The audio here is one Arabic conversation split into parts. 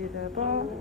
نمشي دابا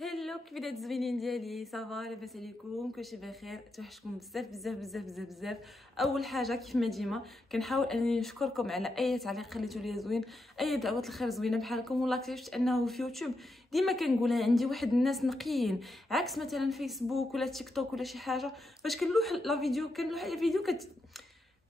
hello كيف بدات ديالي ça va لاباس عليكم كلشي بخير توحشكم بزاف بزاف بزاف بزاف بزاف اول حاجة كيف ما ديما كنحاول انني نشكركم على اي تعليق خليتو ليا زوين اي دعوات الخير زوينه بحالكم والله اكتشفت انه في يوتيوب ديما كنقولها عندي واحد الناس نقيين عكس مثلا فيسبوك ولا تيك توك ولا شي حاجة فاش كنلوح la vidéo كنلوح اي فيديو كت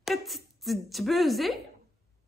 كتبوزي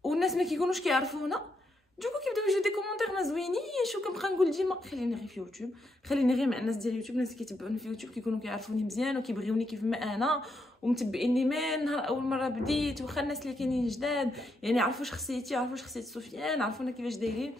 والناس ما كيكونوش كيعرفونا donc كيبداو يجيو des commentaires زوينين شو كنبقى نقول ديما خليني غير في يوتيوب خليني غير مع الناس ديال يوتيوب الناس كيتبعوني في يوتيوب كيكونوا كيعرفوني مزيان وكيبغيوني كيف ما أنا ومتبعيني من نهار أول مرة بديت واخا الناس اللي كاينين جداد يعني عرفوا شخصيتي عرفوا شخصية سفيان عرفونا كيفاش دايرين.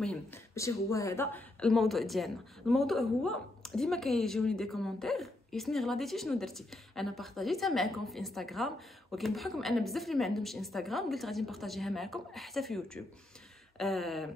المهم ماشي هو هذا الموضوع ديالنا. الموضوع هو ديما كيجيوني des commentaires يسني غلاديتي شنو درتي؟ أنا بارطاجيتها معكم في انستغرام ولكن بحكم أن بزاف اللي ما عندهمش انستغرام قلت غادي نبارطاجيها معكم حتى في يوتيوب. آه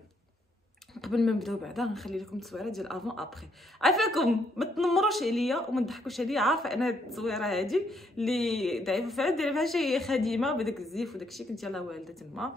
قبل ما نبدأو بعدا غنخلي لكم التصويره ديال افون ابري عافاكم ما تنمروش عليا وما تضحكوش عليا عارفة أنا هاد التصويرة هادي اللي ضعيفة فيها دايرة بحال شي خديمه بداك الزيف وداك الشيء كنت يلاه والدة تما.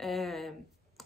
آه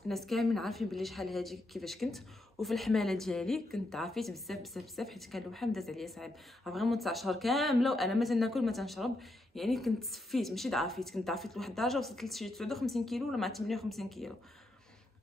الناس كاملين عارفين بلي شحال هادي كيفاش كنت. وفي الحمالة ديالي كنت عافيت بزاف بزاف بزاف حيت كان الوحم داز عليا صعيب. vraiment 9 شهور كاملة وأنا ما تناكل ما تنشرب. يعني كنت سفيت ماشي ضعفيت كنت ضعفيت لواحد الدرجة وصلت لشي 59 كيلو ولا مع 58 كيلو.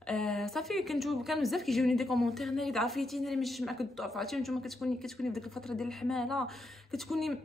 آه صافي كنتو كانوا بزاف كيجيوني des commentaires ناري ضعفيتي ناري ماشي معاك الضعف عرفتي نتوما كتكوني كتكوني في ديك الفترة ديال الحمالة كتكوني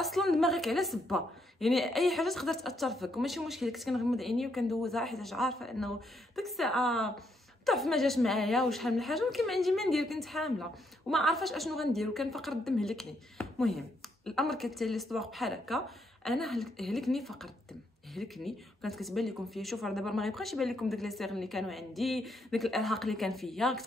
أصلا دماغك على سبة. يعني أي حاجة تقدر تأثر فيك وماشي مشكل كنت كنغمض عيني وكندوزها حيت عارفة إنه ديك الساعة الضعف ما جاش معايا وشحال من حاجة ولكن ما عندي ما ندير كنت حاملة وما عارفاش أشنو غندير وكان فقر الدم هلكني. المهم الأمر كالتالي الاستواق بحال هكا أنا هلكني فقر الدم. هلكني وكانت كتبان لكم فيا شوف راه دابا ما غيبقاش يبان لكم داك لي سيغ اللي كانوا عندي داك الإرهاق اللي كان فيا. كنت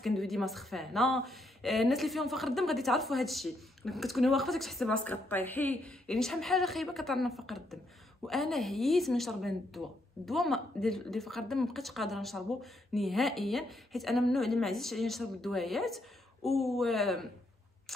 كندوي ديما سخفانة. آه، الناس اللي فيهم فقر الدم غادي تعرفوا هذا الشيء كتكوني واقفة كتحسي براسك غطيحي. يعني شحال من حاجة خايبة كطرنا فقر الدم. وأنا هيت من شربان الدواء. الدواء ديال فقر الدم ما بقيتش قادرة نشربه نهائيا حيت أنا من النوع اللي ما عزيزش عليا نشرب الدوايات. و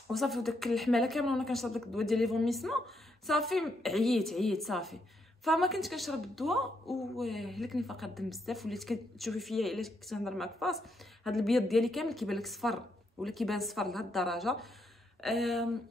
وصافي وداك الحمالة كاملة وأنا كنشرب داك الدواء ديال les vomissements صافي عييت عييت صافي. فما كنتش كنشرب الدواء وهلكني فقر الدم بزاف وليت كتشوفي فيا إلا كنت نهضر معاك فاس هاد البيض ديالي كامل كيبان لك صفر ولا كيبان صفر لهاد الدرجة.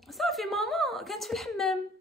صافي ماما كانت في الحمام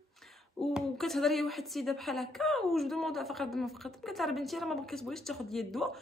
وكتهضر لي واحد السيدة بحال هكا وجبدوا الموضوع فقر الدم فقط قالت لها بنتي راه ما كتبغيش تاخذ ليا الدواء.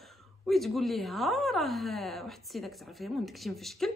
وتقول ليها راه واحد السيدة كتعرفيها المهم داكشي مفشكل.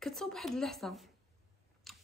كتصاوب واحد اللحسه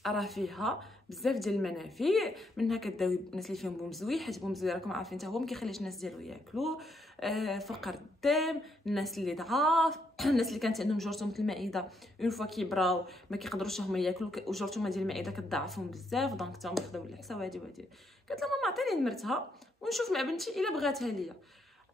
راه فيها بزاف ديال المنافع منها كداوي الناس اللي فيهم بومزوي حيت بومزوي راكم عارفين حتى هو ما كيخليش الناس ديالو ياكلوا آه فقر الدم الناس اللي ضعاف الناس اللي كانت عندهم جرثومه المعدة une fois كيبراو ما كيقدروش هما ياكلوا وجرثومه ديال المعدة كتضاعفهم بزاف donc حتى هما خداو العسا وهادي وهادي. قالت لها ماما عطيني نمرتها ونشوف مع بنتي إلا بغاتها ليا.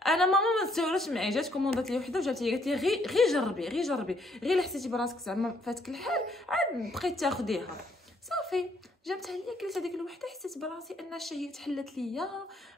أنا ماما ما تسولش معايا جات كوموندات لي وحدة وجات لي قالت لي غير غير جربي غير جربي غير الا حسيتي براسك زعما فاتك الحال عاد بقيت تاخديها. صافي جابتها ليا كليت هذيك الوحدة حسيت براسي أن الشهيه تحلت ليا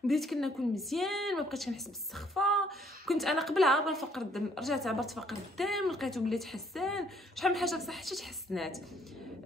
بديت كناكل مزيان ما بقيتش كنحس بالسخفة. كنت أنا قبل عابر فقر الدم رجعت عبرت فقر الدم لقيته بلي تحسن شحال من حاجة صحتي تحسنات.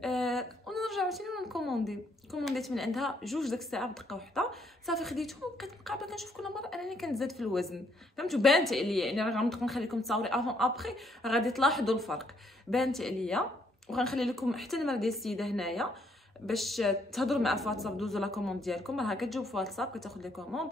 أه ونرجع عاوتاني نكوموندي كومونديت من عندها جوج داك الساعة بدقة وحدة. صافي خديتهم وبقيت مقابله كنشوف كل مرة أنني كنزاد في الوزن. فهمتوا بانت عليا. يعني راه غنبقى نخلي لكم تصاوري avant après غادي تلاحظوا الفرق. بانت عليا. وغنخلي لكم حتى النمره ديال السيدة هنايا باش تهضروا معها في واتساب دوزوا la commande ديالكم. راه كتجاوب في واتساب كتاخذ les commandes.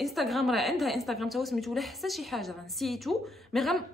انستغرام راه عندها انستغرام تا هو سميتو ولا حتى شي حاجة راه نسيتو mais غن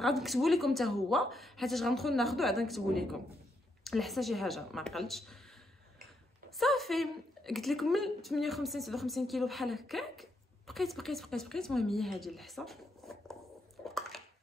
غنكتبوا لكم حتى هو حيت غندخل ناخذو عاد نكتبوا لكم. لا حتى شي حاجة ما عقلتش. صافي قلت لكم من 58 59 كيلو بحال هكاك. بقيت بقيت بقيت بقيت المهم هي هذه اللحسه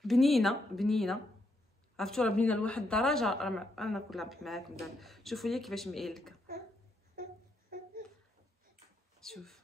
بنينه بنينة. عرفتوا راه بنينه لواحد الدرجة راه أنا لعبت معاكم دابا شوفوا لي كيفاش مقيلك شوف.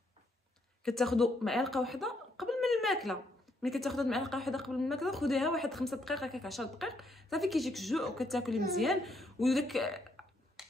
كتاخذوا معلقة واحدة قبل من الماكلة. ملي كتاخذوا معلقه واحدة قبل من الماكلة خذيها واحد خمسة دقائق هكاك 10 دقائق صافي كيجيك الجوع وكتاكلي مزيان. وداك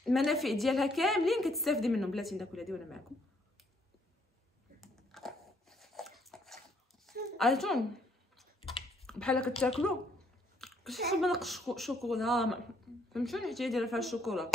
المنافع ديالها كاملين كتستافدي منهم. بلاتي ناكل هذه وأنا معكم عرفتوا بحال كتاكلوا كتحسوا بنق شوكولا فهمتوني؟ حتى هي فيها الشوكولا.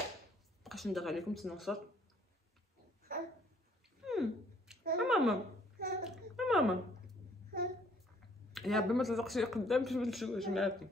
مابقاش ندغ عليكم تنوصل. ماما ماما يا ربي ما تلصقش قدام باش ما معاكم.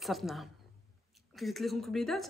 صرتناها كي قلت لكم كبيدات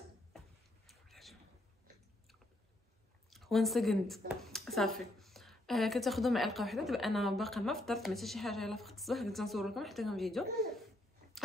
ونسقند صافي. آه كتاخذوا معلقه واحدة دابا أنا باقا ما فطرت ما حتى شي حاجة إلا فقت الصباح قلت نصور لكم حتى لكم فيديو.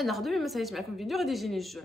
ناخذ ما ساليت معكم فيديو غادي يجيني الجوع.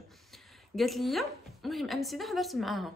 قالت لي المهم أنا سيده حضرت معاها.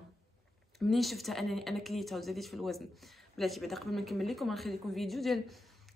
منين شفتها؟ أنني أنا كليتها وزاديت في الوزن. بلاتي بعدا قبل ما نكمل لكم غنخلي لكم فيديو ديال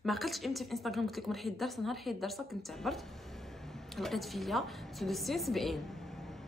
ما عقلتش إمتى في انستغرام قلت لكم حيدت الضرس نهار حيدت الضرس كنت تعبرت لقيت فيا 69 70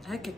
هكا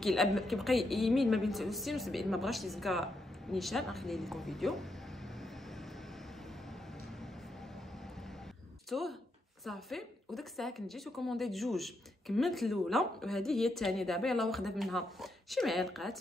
كيبقى يمين ما بين 69 و 70 ما بغاش يزكى نيشان نخلي لكم فيديو. شفتوه صافي وداك الساعة كنت جيت وكومونديت جوج. كملت الأولى وهذه هي الثانية دابا. يلاه واخدة منها شي معلقات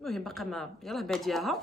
المهم باقا ما يلاه بادياها.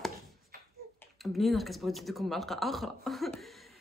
بنينة كتبغي تزيد لكم معلقة آخرى.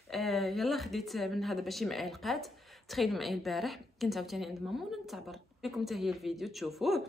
آه يلا خديت منها دابا شي معلقات تخيلوا معايا البارح كنت عاوتاني عند مامونه نتعبر. لكم حتى هي الفيديو تشوفوه.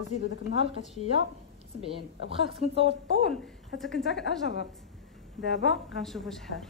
زيدوا داك النهار لقيت فيا 70 واخا كنت نصور الطول حتى كنت جربت دابا غنشوفوا شحال.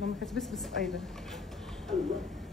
ماما كتبسبس أيضا.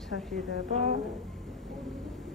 شحال فيه دابا؟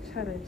شحال هادي؟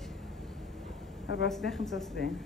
74 75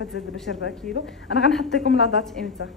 كتزاد دابا شي 4 كيلو. أنا غنحط لكم لاضات إمتى.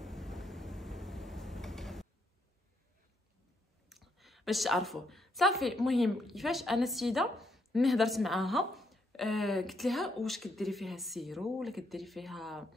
باش تعرفوا صافي المهم كيفاش أنا السيدة ملي هضرت معاها؟ آه قلت لها واش كديري فيها السيرو؟ ولا كديري فيها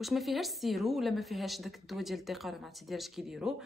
واش ما فيهاش ال sirop ولا ما فيهاش داك الدواء ديال الثقه ما عرفتي كيديروا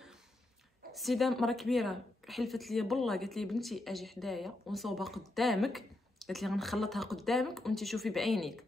السيده مرا كبيرة حلفت لي بالله قالت لي بنتي أجي حدايا ونصوبها قدامك. قالت لي غنخلطها قدامك وانت شوفي بعينيك.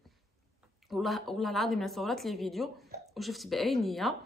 والله والله العظيم أنا صورت لي فيديو وشفت بعينيا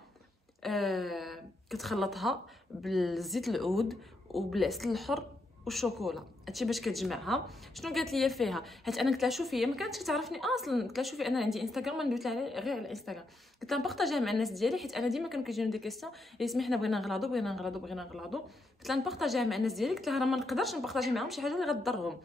آه كتخلطها بالزيت العود وبالعسل الحر والشوكولا. هادشي باش كتجمعها. شنو قالت لي فيها؟ حيت أنا قلت لها شوفي ما كانتش كتعرفني أصلا. قلت لها شوفي أنا عندي انستغرام ندوت لها غير على الانستغرام قلت لها نبارطاجيها مع الناس ديالي حيت أنا ديما كانوا كيجيوني des questions يسمح لنا بغينا نغلاضو بغينا نغلاضو بغينا نغلاضو قلت لها نبارطاجيها مع الناس ديالي. قلت لها راه ما نقدرش نبارطاجي معاهم شي حاجة اللي غتضرهم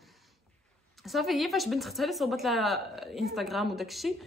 صافي هي فاش بنت اختها اللي صوبت لها انستغرام وداكشي.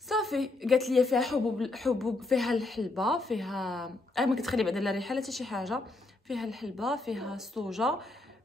صافي قالت لي فيها حبوب حبوب فيها الحلبة فيها آه ما كتخلي بعدا لا ريحة لا حتى شي حاجة فيها الحلبة فيها الصوجة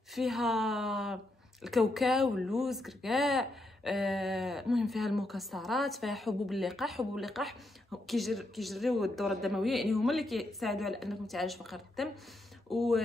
فيها الكاوكاو اللوز كركاع المهم آه فيها المكسرات فيها حبوب اللقاح حبوب اللقاح كيجر كيجريو الدورة الدموية يعني هما اللي كيساعدوا على انكم تعالجوا فقر الدم و...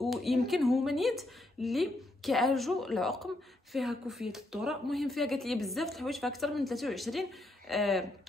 ويمكن هما نيت اللي كيعالجوا العقم فيها كوفية الذرة المهم فيها قالت لي بزاف الحوايج فيها أكثر من 23 آه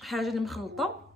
حاجة اللي مخلطة.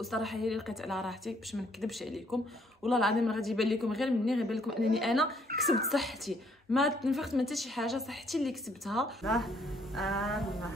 وصراحة هي اللي لقيت على راحتي باش ما نكذبش عليكم. والله العظيم غادي يبان لكم غير مني غيبان لكم أنني أنا كسبت صحتي. ما تنفخت من حتى شي حاجة صحتي اللي كسبتها. الله الله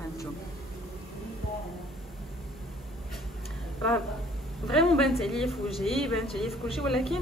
هانتوما راه فريمون بانت عليا في وجهي بانت عليا في كلشي ولكن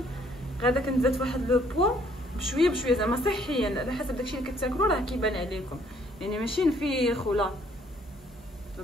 غادا كنت زدت واحد لو بوا بشوية بشوية زعما صحيا على حسب داكشي اللي كتاكلوا راه كيبان عليكم. يعني ماشي نفيخ ولا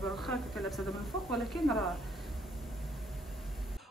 دابا واخا كنلبسها من الفوق ولكن راه.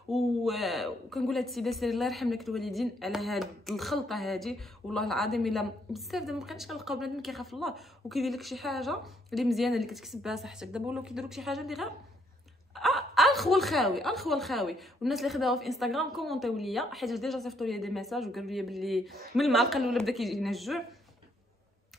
وكنقول هاد السيده سيري الله يرحم لك الوالدين على هاد الخلطه هادي. والله العظيم إلا بزاف دابا مابقيناش كنلقاو بنادم كيخاف الله وكيدير لك شي حاجة اللي مزيانه اللي كتكسب بها صحتك. دابا ولاو كيديروا لك شي حاجة اللي غير آه، ألخو الخاوي ألخو الخاوي. والناس اللي خداوها في انستغرام كومونتيو ليا حيت déjà صيفطوا لي des messages وقالوا لي بلي من المعلقة الأولى بدأ كيجينا الجوع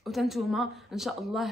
وتنتوما إن شاء الله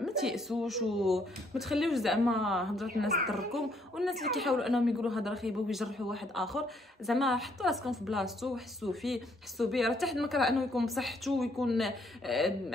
ما تيأسوش وما تخليوش زعما هضرة الناس تضركم. والناس اللي كيحاولوا أنهم يقولوا هضرة خايبة ويجرحوا واحد آخر زعما حطوا راسكم في بلاصتو وحسوا فيه حسوا به راه حد ما كره أنه يكون بصحته ويكون آه،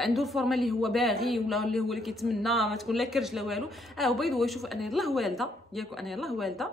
عنده الفورمة اللي هو باغي ولا اللي هو اللي كيتمنى ما تكون لا كرش لا والو. آه وبيض هو يشوف أنا يلاه والده ياكو أنا يلاه والده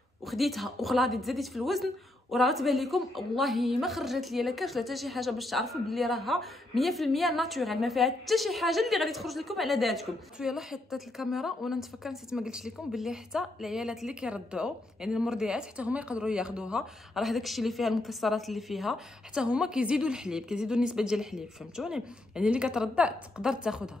وخديتها وغلاضيت زاديت في الوزن وراه تبان لكم والله ما خرجت لي لا كرش لا حتى شي حاجة باش تعرفوا بلي راها 100% naturel ما فيها حتى شي حاجة اللي غادي تخرج لكم على ذاتكم. يلا حطيت الكاميرا وأنا نتفكر نسيت ما قلتش لكم بلي حتى العيالات اللي كيرضعوا يعني المرضعات حتى هما يقدروا ياخذوها راه داك الشيء اللي فيها المكسرات اللي فيها حتى هما كيزيدوا الحليب كيزيدوا النسبة ديال الحليب فهمتوني؟ يعني اللي كترضع تقدر تاخذها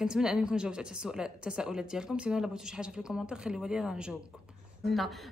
كنتمنى أني نكون جاوبت على التساؤلات ديالكم. sinon إلا بغيتو شي حاجة في ال commentaire خليوها لي راه نجاوبكم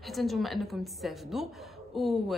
حتى نتوما أنكم تستافدوا. و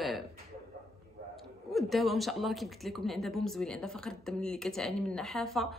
والدواء إن شاء الله كيف قلت لكم عندها بوم زوين عندها فقر الدم اللي كتعاني من النحافه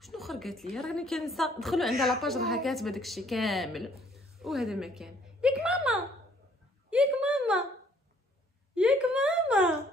شنو اخر قالت لي؟ راني كنسى دخلوا عندها لاباج راها كاتبه داكشي كامل. وهذا ما كان. ياك ماما! ياك ماما! ياك ماما!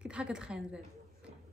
كيضحك هاد الخنزير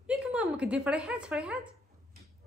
ياك ماما كدير فريحات فريحات.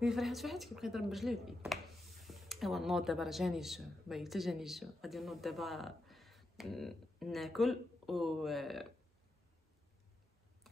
كدير فريحات فريحات كيبقى يضرب برجليه أيوا نوض دابا راه جاني الجوع باين حتى جاني الجوع غادي نوض دابا ناكل و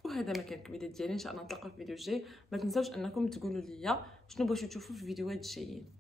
وهذا ما كان الفيديو ديالي. إن شاء الله نتلاقاو في الفيديو الجاي. ما تنساوش إنكم تقولوا لي شنو بغيتو تشوفوا في الفيديوهات الجايين.